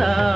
ಸದಾ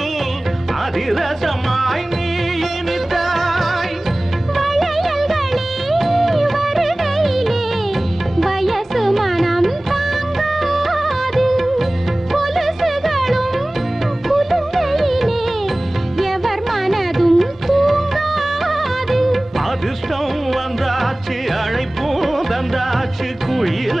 அதிர்ஷ்டம் வந்தாச்சு அழைப்பும் தந்தாச்சு குயில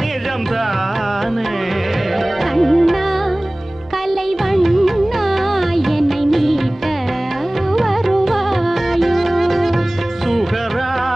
நிஜம் தானே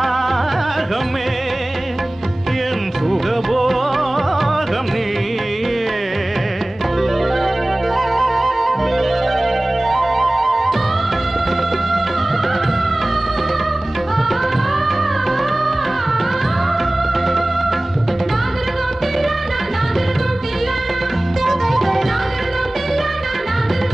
சுகராகமே என் சுகபோ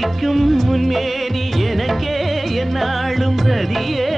சிரிக்கும் முன்னேறி எனக்கே என்னாலும் ரதியே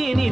இனி